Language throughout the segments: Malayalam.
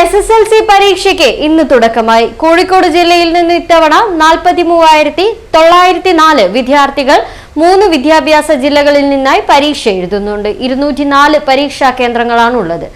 എസ് എസ് എൽ സി പരീക്ഷയ്ക്ക് ഇന്ന് തുടക്കമായി. കോഴിക്കോട് ജില്ലയിൽ നിന്ന് ഇത്തവണ നാൽപ്പത്തി മൂവായിരത്തി തൊള്ളായിരത്തി നാല് വിദ്യാർത്ഥികൾ മൂന്ന് വിദ്യാഭ്യാസ ജില്ലകളിൽ നിന്നായി പരീക്ഷ എഴുതുന്നുണ്ട്. ഇരുന്നൂറ്റി നാല് പരീക്ഷാ കേന്ദ്രങ്ങളാണ് ഉള്ളത്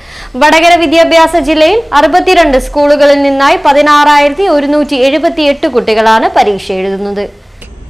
വടകര വിദ്യാഭ്യാസ ജില്ലയിൽ അറുപത്തിരണ്ട് സ്കൂളുകളിൽ നിന്നായി പതിനാറായിരത്തി ഒരുന്നൂറ്റി എഴുപത്തി എട്ട് കുട്ടികളാണ് പരീക്ഷ എഴുതുന്നത്.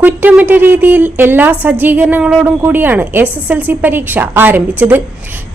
കുറ്റമറ്റ രീതിയിൽ എല്ലാ സജ്ജീകരണങ്ങളോടും കൂടിയാണ് എസ് എസ് എൽ സി പരീക്ഷ ആരംഭിച്ചത്.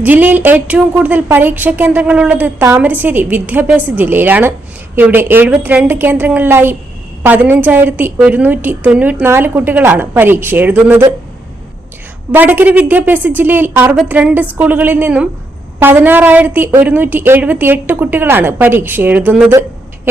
ജില്ലയിൽ ഏറ്റവും കൂടുതൽ പരീക്ഷാ കേന്ദ്രങ്ങളുള്ളത് താമരശ്ശേരി വിദ്യാഭ്യാസ ജില്ലയിലാണ്. ഇവിടെ എഴുപത്തിരണ്ട് കേന്ദ്രങ്ങളിലായി പതിനഞ്ചായിരത്തി ഒരുന്നൂറ്റി തൊണ്ണൂറ്റിനാല് കുട്ടികളാണ് പരീക്ഷ എഴുതുന്നത്. വടകര വിദ്യാഭ്യാസ ജില്ലയിൽ അറുപത്തിരണ്ട് സ്കൂളുകളിൽ നിന്നും പതിനാറായിരത്തി ഒരുന്നൂറ്റി എഴുപത്തി എട്ട് കുട്ടികളാണ് പരീക്ഷ എഴുതുന്നത്.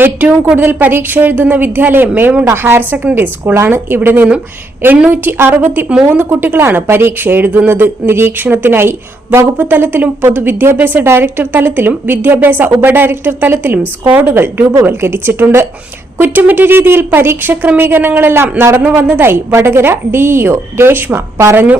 ഏറ്റവും കൂടുതൽ പരീക്ഷ എഴുതുന്ന വിദ്യാലയം മേമുണ്ട ഹയർ സെക്കൻഡറി സ്കൂളാണ്. ഇവിടെ നിന്നും എണ്ണൂറ്റി അറുപത്തി മൂന്ന് കുട്ടികളാണ് പരീക്ഷ എഴുതുന്നത്. നിരീക്ഷണത്തിനായി വകുപ്പ് തലത്തിലും പൊതുവിദ്യാഭ്യാസ ഡയറക്ടർ തലത്തിലും വിദ്യാഭ്യാസ ഉപഡയറക്ടർ തലത്തിലും സ്ക്വാഡുകൾ രൂപവൽക്കരിച്ചിട്ടുണ്ട്. കുറ്റമറ്റ രീതിയിൽ പരീക്ഷ ക്രമീകരണങ്ങളെല്ലാം നടന്നു വന്നതായി വടകര ഡിഇഒ രേഷ്മ പറഞ്ഞു.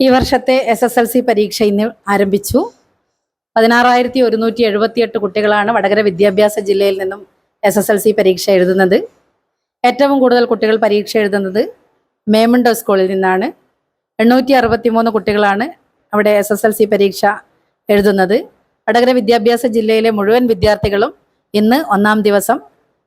ഈ വർഷത്തെ എസ് എസ് എൽ സി പരീക്ഷ ഇന്ന് ആരംഭിച്ചു. പതിനാറായിരത്തി ഒരുന്നൂറ്റി എഴുപത്തിയെട്ട് കുട്ടികളാണ് വടകര വിദ്യാഭ്യാസ ജില്ലയിൽ നിന്നും എസ് എസ് എൽ സി പരീക്ഷ എഴുതുന്നത്. ഏറ്റവും കൂടുതൽ കുട്ടികൾ പരീക്ഷ എഴുതുന്നത് മേമണ്ടോ സ്കൂളിൽ നിന്നാണ്. എണ്ണൂറ്റി അറുപത്തി മൂന്ന് കുട്ടികളാണ് അവിടെ എസ് എസ് എൽ സി പരീക്ഷ എഴുതുന്നത്. വടകര വിദ്യാഭ്യാസ ജില്ലയിലെ മുഴുവൻ വിദ്യാർത്ഥികളും ഇന്ന് ഒന്നാം ദിവസം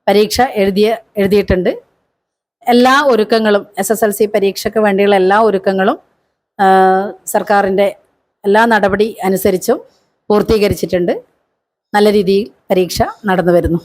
പരീക്ഷ എഴുതിയ എഴുതിയിട്ടുണ്ട്. എല്ലാ ഒരുക്കങ്ങളും എസ് എസ് എൽ സി പരീക്ഷയ്ക്ക് വേണ്ടിയുള്ള എല്ലാ ഒരുക്കങ്ങളും സർക്കാരിന്റെ എല്ലാ നടപടി അനുസരിച്ചും പൂർത്തീകരിച്ചിട്ടുണ്ട്. നല്ല രീതിയിൽ പരീക്ഷ നടന്നു വരുന്നു.